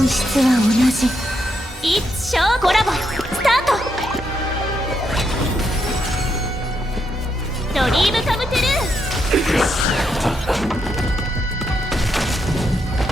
本質は同じ。一生コラボスタート。ドリームカムトゥル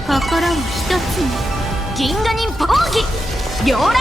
心を一つに。ー銀河人ポーギ両乱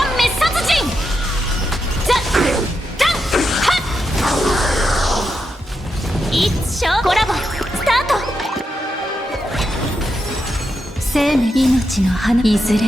ちの花。いずれ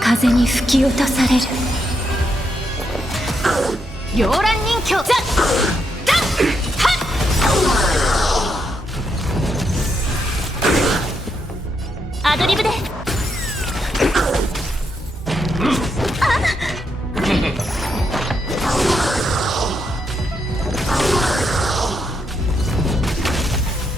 風に吹き落とされる。両乱人形ザッダッハッ。アドリブで。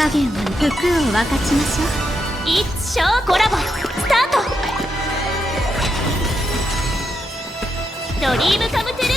加減は服を分かちましょう。一生コラボ。スタート。ドリームカムトゥル。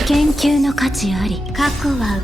ー研究の価値あり過去は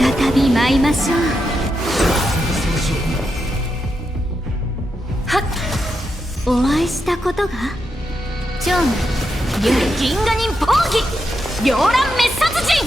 再び舞いましょう。はっお会いしたことが？ジョン。銀河人ポーギ両乱滅殺人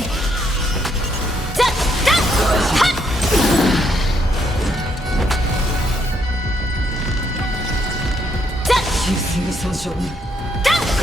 ザ・ダンハ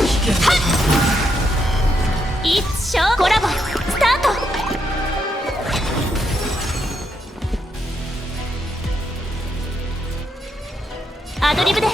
ッ一生コラボ。スタート。アドリブで。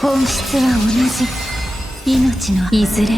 本質は同じ。命のいずれ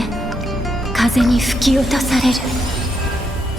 風に吹き落とされる。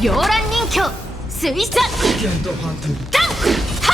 両乱人形水ザダンク。ハ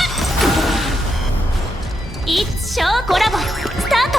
ッ。一生コラボ。スタート。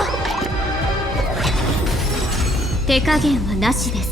手加減はなしです。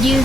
竜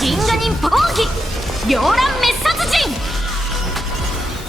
銀河人ポーギ両乱滅殺人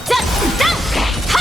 ザ・ダンク。ハ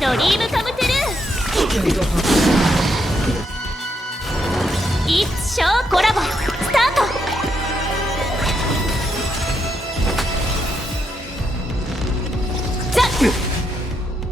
ッ。ドリームカムトゥルー一生コラボ。スタート。ザ・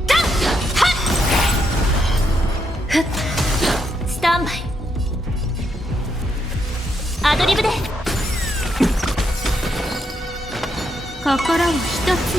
ダンハッスタンバイ。アドリブで。心を一つ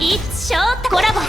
に。一生コラボ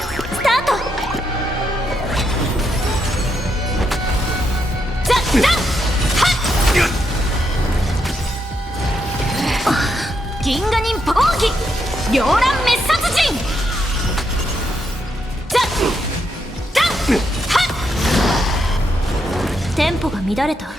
ンポが乱れた。はっ。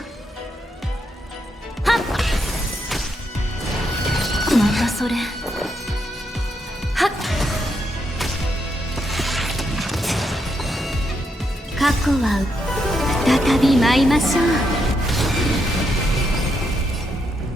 またそれ。はっ。過去は再び舞いましょう。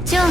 ジョン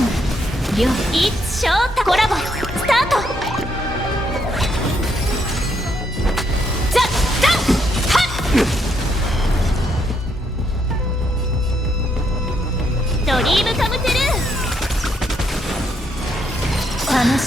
リョ一生コラボスタート。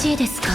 しいですか？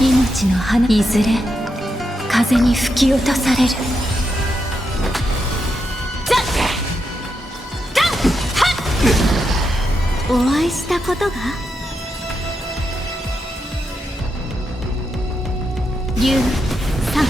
命の花いずれ風に吹き落とされる。お会いしたことが？竜さん。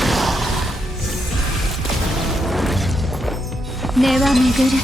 根は巡る。ッ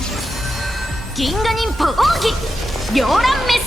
銀河人ポーギ両乱滅殺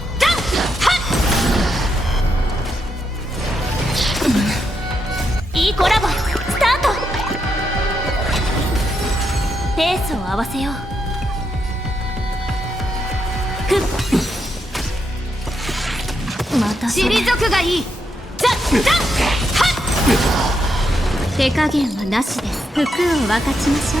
なしです。服を分かちましょ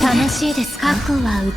う。楽しいですか？過去はう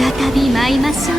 再び舞いましょう。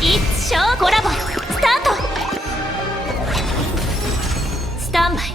一生コラボスタート。スタンバイ。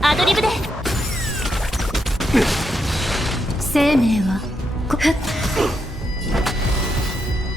アドリブで。生命はこはっ。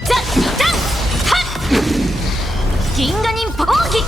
ザ・ダンハッ。銀河人奥義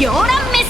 両乱滅。殺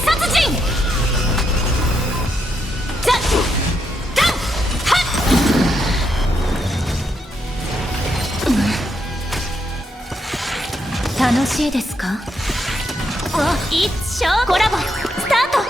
しいですか？ッ一生コラボスタート。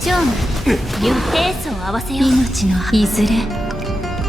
ジョン両ペースを合わせよう。命のいずれ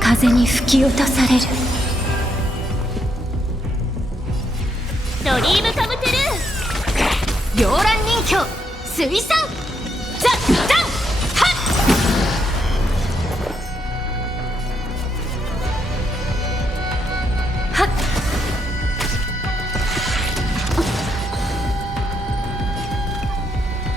風に吹き落とされる。ドリームカムトゥルー。両乱人形水産ザ・ダン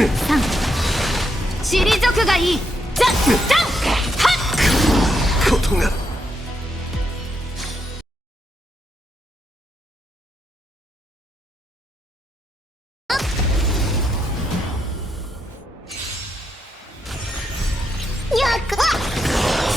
退くがいいザ・ダンハッことが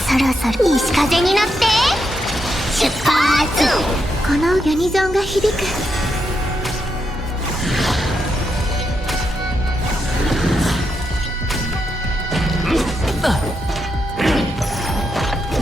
そろそろ西風に乗って出発このユニゾンが響く。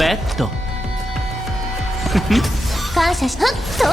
ベッド。感謝しふっと？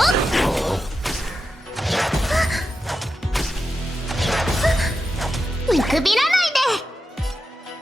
見くびらないで。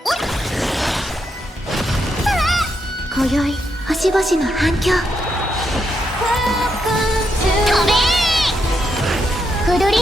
おい。今宵星々の反響。飛べー。くるりん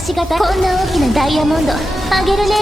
私がこんな大きなダイヤモンド。あげるね。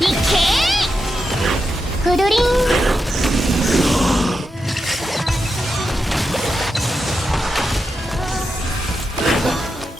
いけー。くるりん。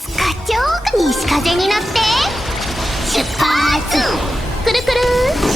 スカチョー西風に乗って。出発。くるくる。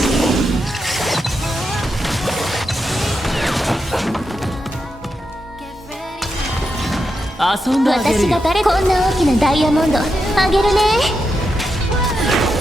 遊んであげるよ。私が誰こんな大きなダイヤモンドあげるね。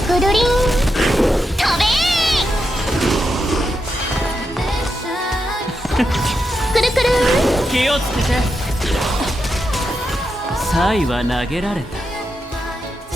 くるりん飛べー。くるくる。気をつけて。サイは投げられた。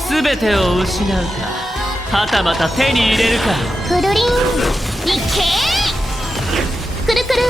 全てを失うか。はたまた手に入れるか。くるりんいけー。くるくる。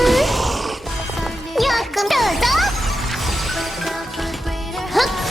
よくどうぞ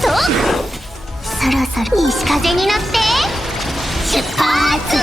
ぞそろそろ西風に乗って。出発。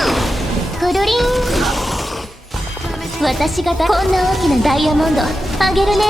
くるりん私がこんな大きなダイヤモンドあげるね。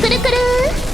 くるくる。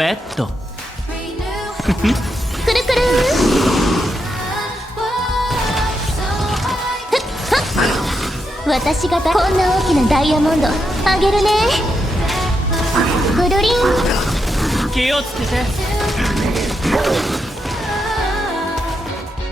ベッドくるくる私がだこんな大きなダイヤモンドあげるね。くるりん気をつけて。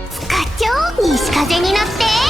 スカチョウ西風に乗って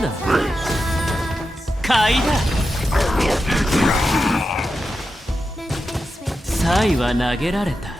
壊れないよだ。買いだ。サイは投げられた。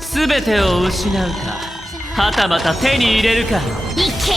全てを失うか。はたまた手に入れるか。いけ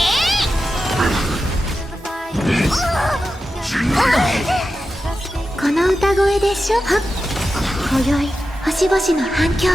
この歌声でしょ？今宵星々の反響。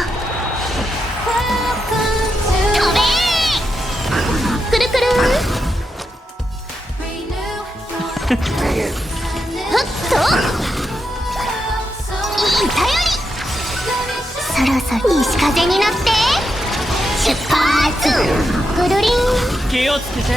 飛べくるくるいい頼り。そろそろ西風に乗って。出発。ぐるりん気をつけて。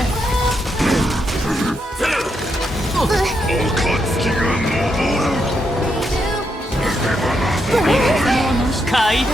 買いだ。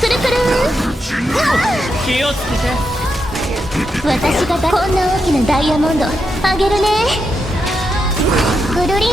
くるくる。気をつけて。私がだこんな大きなダイヤモンドあげるねぐるりんいけ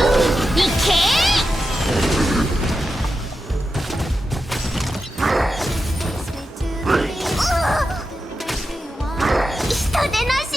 人でなし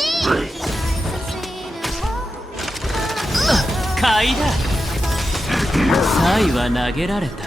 買いだサイは投げられた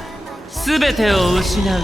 全てを失うか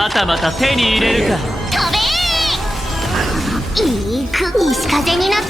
はたまた手に入れるか飛べいいく西風に乗って。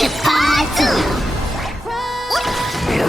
出発。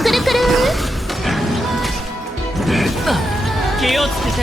くるくる。気をつけて。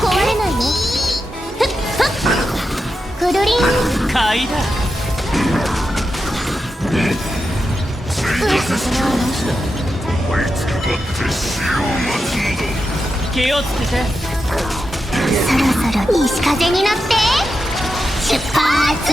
壊れないよ。ふっふっくるりん。買いだ。気をつけてそろそろ西風に乗って出発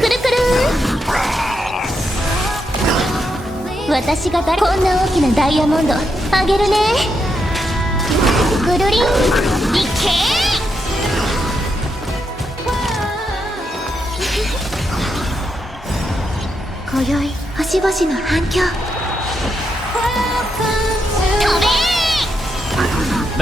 くるくる。私がだこんな大きなダイヤモンドあげるね。ぐるりんいけ。今宵星々の反響。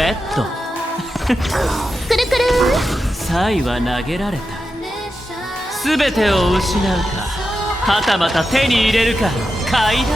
ベッド。くるくるサイは投げられた。全てを失うか。はたまた手に入れるか。買いだ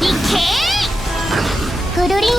いけぐるりん。いい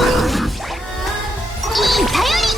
頼り。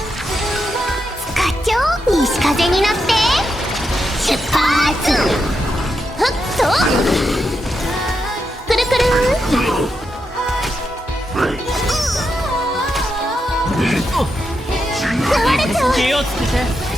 課長西風に乗って。出発。ふっと。くるくる壊れちゃう気をつけて。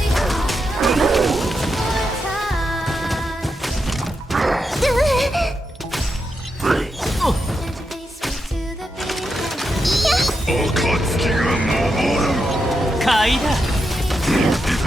買いだ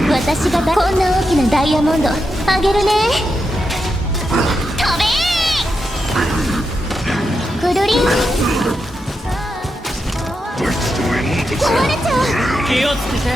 私がだこんな大きなダイヤモンドあげるね飛べーぐるりん壊れちゃう気をつけて。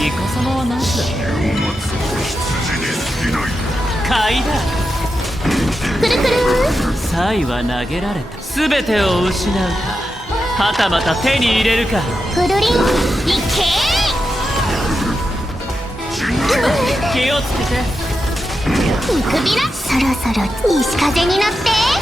イカ様は何だ。買いだくるくるサイは投げられた全てを失うか。はたまた手に入れるか。ぐるりん。いけ気をつけて。見くびらそろそろ西風に乗って